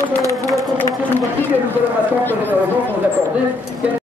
de votre compréhension du parti, nous allons attendre généreusement pour nous accorder.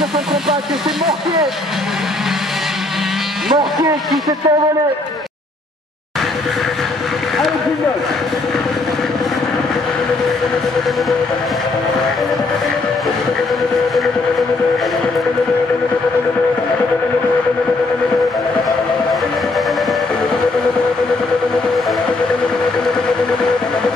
Profond compact et c'est Mortier. Mortier qui s'est envolé Allez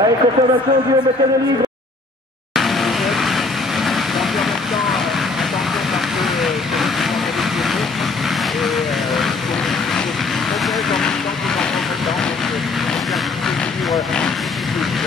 Allez, confirmation du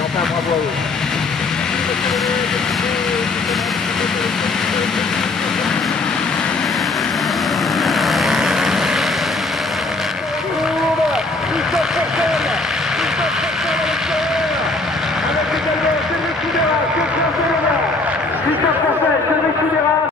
enfin, bravo.